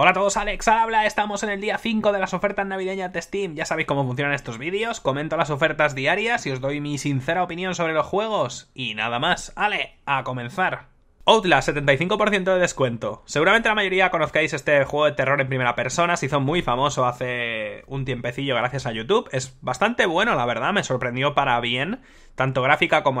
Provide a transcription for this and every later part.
Hola a todos, Alex habla, estamos en el día 5 de las ofertas navideñas de Steam, ya sabéis cómo funcionan estos vídeos, comento las ofertas diarias y os doy mi sincera opinión sobre los juegos, y nada más, Ale, a comenzar. Outlast, 75% de descuento. Seguramente la mayoría conozcáis este juego de terror en primera persona, se hizo muy famoso hace un tiempecillo gracias a YouTube. Es bastante bueno, la verdad, me sorprendió para bien. Tanto gráfica como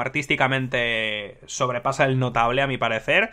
artísticamente sobrepasa el notable, a mi parecer.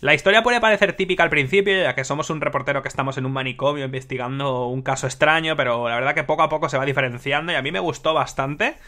La historia puede parecer típica al principio, ya que somos un reportero que estamos en un manicomio investigando un caso extraño, pero la verdad que poco a poco se va diferenciando y a mí me gustó bastante.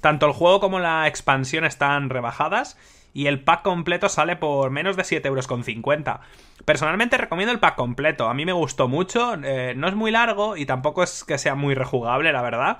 Tanto el juego como la expansión están rebajadas y el pack completo sale por menos de 7,50 euros. Personalmente recomiendo el pack completo, a mí me gustó mucho, eh, no es muy largo y tampoco es que sea muy rejugable, la verdad.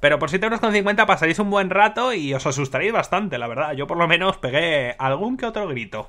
Pero por 7,50 euros pasaréis un buen rato y os asustaréis bastante, la verdad. Yo por lo menos pegué algún que otro grito.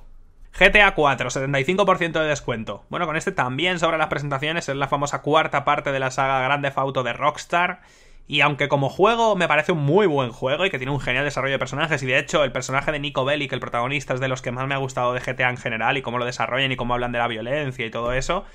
GTA 4, 75% de descuento. Bueno, con este también sobre las presentaciones, es la famosa cuarta parte de la saga Grande Auto de Rockstar. Y aunque como juego me parece un muy buen juego y que tiene un genial desarrollo de personajes, y de hecho el personaje de Nico Bellic, el protagonista, es de los que más me ha gustado de GTA en general, y cómo lo desarrollan y cómo hablan de la violencia y todo eso,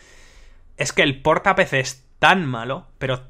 es que el porta es tan malo, pero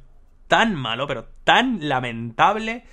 tan malo, pero tan lamentable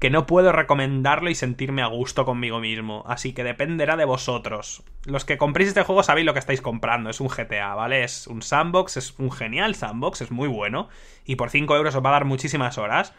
que no puedo recomendarlo y sentirme a gusto conmigo mismo, así que dependerá de vosotros. Los que compréis este juego sabéis lo que estáis comprando, es un GTA, ¿vale? Es un sandbox, es un genial sandbox, es muy bueno, y por 5 euros os va a dar muchísimas horas,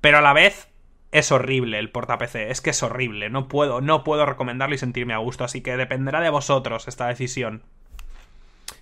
pero a la vez es horrible el porta PC, es que es horrible, no puedo, no puedo recomendarlo y sentirme a gusto, así que dependerá de vosotros esta decisión.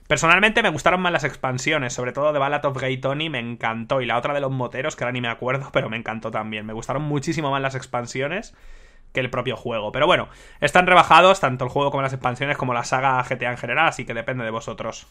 Personalmente me gustaron más las expansiones, sobre todo de Ballad of Gay Tony me encantó y la otra de los moteros, que ahora ni me acuerdo, pero me encantó también. Me gustaron muchísimo más las expansiones que el propio juego. Pero bueno, están rebajados tanto el juego como las expansiones como la saga GTA en general, así que depende de vosotros.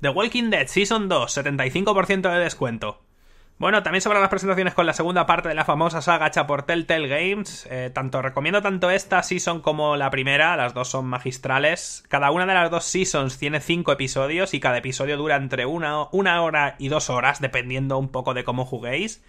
The Walking Dead Season 2, 75% de descuento. Bueno, también sobre las presentaciones con la segunda parte de la famosa saga hecha por Telltale Games. Eh, tanto recomiendo tanto esta season como la primera, las dos son magistrales. Cada una de las dos seasons tiene cinco episodios y cada episodio dura entre una, una hora y dos horas, dependiendo un poco de cómo juguéis.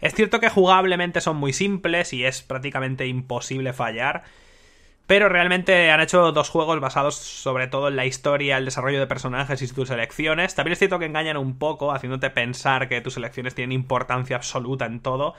Es cierto que jugablemente son muy simples y es prácticamente imposible fallar. Pero realmente han hecho dos juegos basados sobre todo en la historia, el desarrollo de personajes y tus elecciones. También es cierto que engañan un poco, haciéndote pensar que tus elecciones tienen importancia absoluta en todo.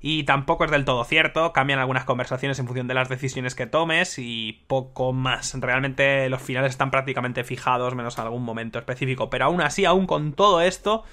Y tampoco es del todo cierto, cambian algunas conversaciones en función de las decisiones que tomes y poco más. Realmente los finales están prácticamente fijados, menos algún momento específico. Pero aún así, aún con todo esto,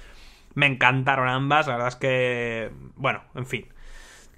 me encantaron ambas. La verdad es que, bueno, en fin.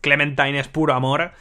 Clementine es puro amor.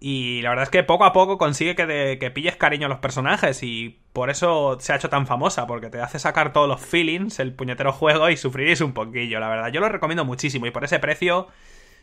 Y la verdad es que poco a poco consigue que, que, pilles cariño a los personajes y por eso se ha hecho tan famosa, porque te hace sacar todos los feelings, el puñetero juego y sufriréis un poquillo, la verdad. Yo lo recomiendo muchísimo y por ese precio,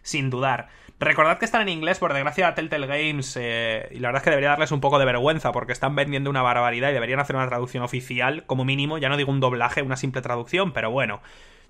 sin dudar. Recordad que están en inglés, por desgracia, Telltale Games, eh, y la verdad es que debería darles un poco de vergüenza, porque están vendiendo una barbaridad y deberían hacer una traducción oficial, como mínimo, ya no digo un doblaje, una simple traducción, pero bueno.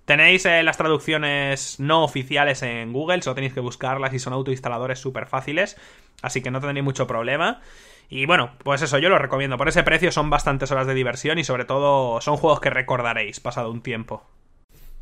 Tenéis eh, las traducciones no oficiales en Google, solo tenéis que buscarlas y son autoinstaladores súper fáciles, así que no tendréis mucho problema. Y bueno, pues eso, yo lo recomiendo. Por ese precio son bastantes horas de diversión y sobre todo son juegos que recordaréis pasado un tiempo.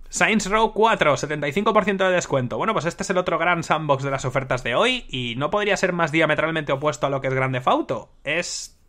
Saints Row 4, 75% de descuento. Bueno, pues este es el otro gran sandbox de las ofertas de hoy y no podría ser más diametralmente opuesto a lo que es Grande Fauto. Es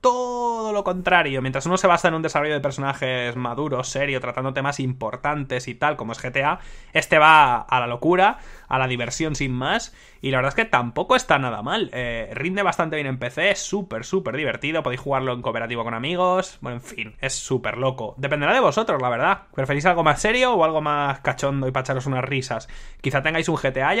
todo lo contrario. Mientras uno se basa en un desarrollo de personajes maduros, serio, tratando temas importantes y tal, como es GTA, este va a la locura, a la diversión sin más. Y la verdad es que tampoco está nada mal. Eh, rinde bastante bien en PC, es súper, súper divertido. Podéis jugarlo en cooperativo con amigos. Bueno, en fin, es súper loco. Dependerá de vosotros, la verdad. ¿Preferís algo más serio o algo más cachondo y para echaros unas risas? Quizá tengáis un GTA y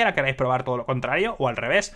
ahora queráis probar todo lo contrario, o al revés.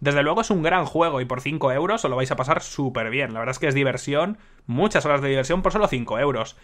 Desde luego es un gran juego y por 5 euros os lo vais a pasar súper bien. La verdad es que es diversión, muchas horas de diversión por solo 5 euros.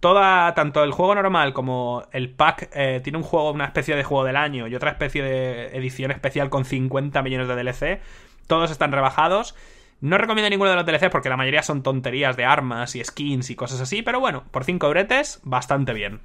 Toda, tanto el juego normal como el pack eh, tiene un juego, una especie de juego del año y otra especie de edición especial con 50 millones de DLC. Todos están rebajados. No recomiendo ninguno de los DLC porque la mayoría son tonterías de armas y skins y cosas así, pero bueno, por 5 euretes, bastante bien.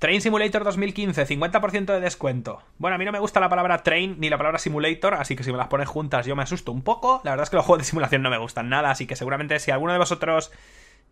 Train Simulator 2015, 50% de descuento. Bueno, a mí no me gusta la palabra train ni la palabra simulator, así que si me las pones juntas yo me asusto un poco. La verdad es que los juegos de simulación no me gustan nada, así que seguramente si alguno de vosotros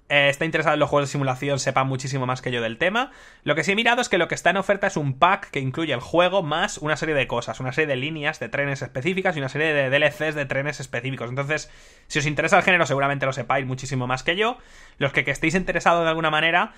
eh, está interesado en los juegos de simulación sepa muchísimo más que yo del tema. Lo que sí he mirado es que lo que está en oferta es un pack que incluye el juego más una serie de cosas, una serie de líneas de trenes específicas y una serie de DLCs de trenes específicos. Entonces, si os interesa el género, seguramente lo sepáis muchísimo más que yo. Los que, que estéis interesados de alguna manera,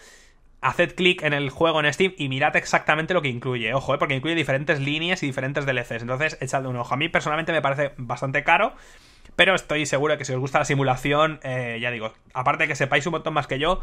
haced clic en el juego en Steam y mirad exactamente lo que incluye. Ojo, ¿eh? porque incluye diferentes líneas y diferentes DLCs. Entonces, echadle un ojo. A mí personalmente me parece bastante caro. Pero estoy seguro de que si os gusta la simulación, eh, ya digo, aparte de que sepáis un montón más que yo,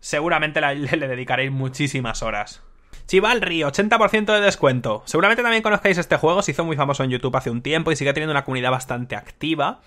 seguramente le, dedicaréis muchísimas horas. Chivalry, 80% de descuento. Seguramente también conozcáis este juego, se hizo muy famoso en YouTube hace un tiempo y sigue teniendo una comunidad bastante activa.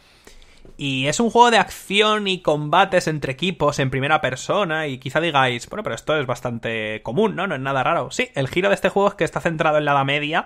Y es un juego de acción y combates entre equipos en primera persona. Y quizá digáis, bueno, pero esto es bastante común, ¿no? No es nada raro. Sí, el giro de este juego es que está centrado en la Edad Media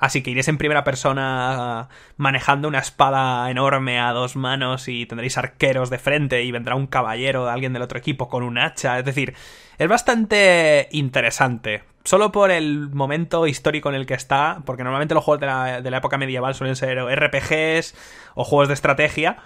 Así que iréis en primera persona manejando una espada enorme a dos manos y tendréis arqueros de frente y vendrá un caballero de alguien del otro equipo con un hacha. Es decir, es bastante interesante. Solo por el momento histórico en el que está, porque normalmente los juegos de la, de la época medieval suelen ser RPGs o juegos de estrategia.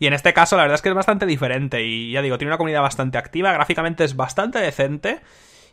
Y en este caso, la verdad es que es bastante diferente. Y ya digo, tiene una comunidad bastante activa. Gráficamente es bastante decente.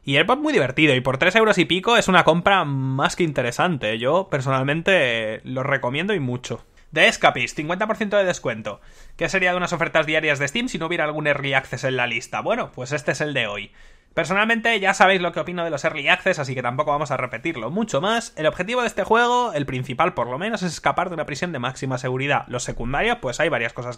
Y es muy divertido y por 3 euros y pico es una compra más que interesante. Yo personalmente lo recomiendo y mucho. The Escapist, 50% de descuento. ¿Qué sería de unas ofertas diarias de Steam si no hubiera algún Early Access en la lista? Bueno, pues este es el de hoy. Personalmente ya sabéis lo que opino de los Early Access, así que tampoco vamos a repetirlo mucho más. El objetivo de este juego, el principal por lo menos, es escapar de una prisión de máxima seguridad. Los secundarios, pues hay varias cosas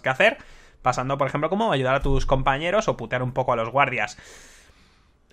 que hacer, pasando por ejemplo como ayudar a tus compañeros o putear un poco a los guardias.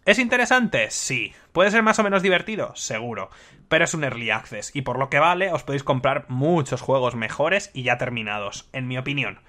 ¿Es interesante? Sí. ¿Puede ser más o menos divertido? Seguro. Pero es un early access y por lo que vale os podéis comprar muchos juegos mejores y ya terminados, en mi opinión.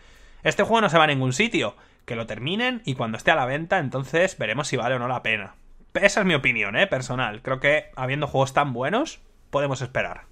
Este juego no se va a ningún sitio. Que lo terminen y cuando esté a la venta entonces veremos si vale o no la pena. Esa es mi opinión, ¿eh? Personal. Creo que habiendo juegos tan buenos, podemos esperar.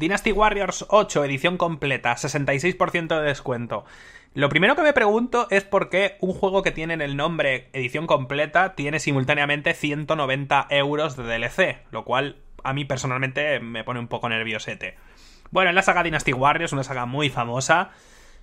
Dynasty Warriors 8, edición completa, 66% de descuento. Lo primero que me pregunto es por qué un juego que tiene en el nombre edición completa tiene simultáneamente 190 euros de DLC, lo cual a mí personalmente me pone un poco nerviosete. Bueno, en la saga Dynasty Warriors, una saga muy famosa,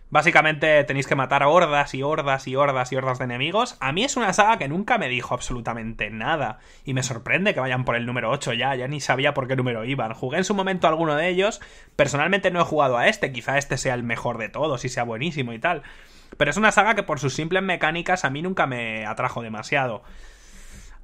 Básicamente tenéis que matar hordas y hordas y hordas y hordas de enemigos. A mí es una saga que nunca me dijo absolutamente nada. Y me sorprende que vayan por el número 8 ya. Ya ni sabía por qué número iban. Jugué en su momento alguno de ellos. Personalmente no he jugado a este. Quizá este sea el mejor de todos y sea buenísimo y tal. Pero es una saga que por sus simples mecánicas a mí nunca me atrajo demasiado.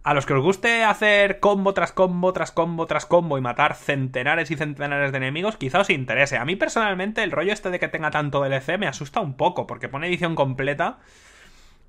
A los que os guste hacer combo tras combo tras combo tras combo y matar centenares y centenares de enemigos, quizá os interese. A mí personalmente el rollo este de que tenga tanto DLC me asusta un poco, porque pone edición completa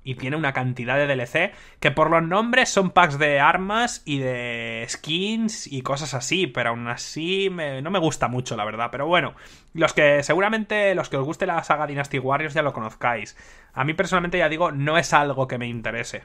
y tiene una cantidad de DLC que por los nombres son packs de armas y de skins y cosas así, pero aún así no me gusta mucho, la verdad. Pero bueno, los que seguramente los que os guste la saga Dynasty Warriors ya lo conozcáis. A mí personalmente ya digo, no es algo que me interese.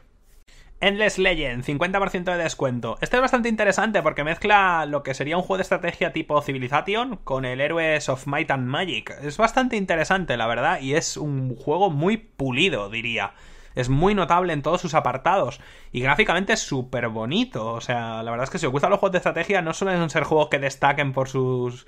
Endless Legend, 50% de descuento. Este es bastante interesante porque mezcla lo que sería un juego de estrategia tipo Civilization con el Heroes of Might and Magic. Es bastante interesante, la verdad, y es un juego muy pulido, diría. Es muy notable en todos sus apartados y gráficamente es súper bonito. O sea, la verdad es que si os gustan los juegos de estrategia no suelen ser juegos que destaquen por sus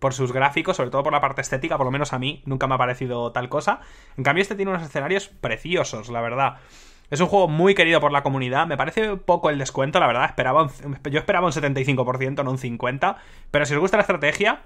por sus gráficos, sobre todo por la parte estética, por lo menos a mí nunca me ha parecido tal cosa. En cambio este tiene unos escenarios preciosos, la verdad. Es un juego muy querido por la comunidad. Me parece poco el descuento, la verdad. Esperaba yo esperaba un 75%, no un 50%. Pero si os gusta la estrategia,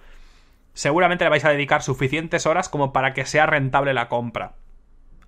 seguramente le vais a dedicar suficientes horas como para que sea rentable la compra.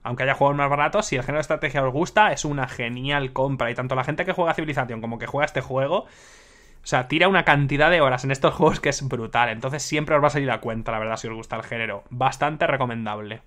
Aunque haya juegos más baratos, si el género de estrategia os gusta, es una genial compra. Y tanto la gente que juega Civilización como que juega este juego, o sea, tira una cantidad de horas en estos juegos que es brutal. Entonces siempre os va a salir a cuenta, la verdad, si os gusta el género. Bastante recomendable.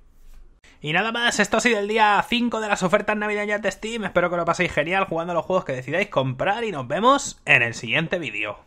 Y nada más, esto ha sido el día 5 de las ofertas navideñas de Steam. Espero que lo paséis genial jugando los juegos que decidáis comprar y nos vemos en el siguiente vídeo.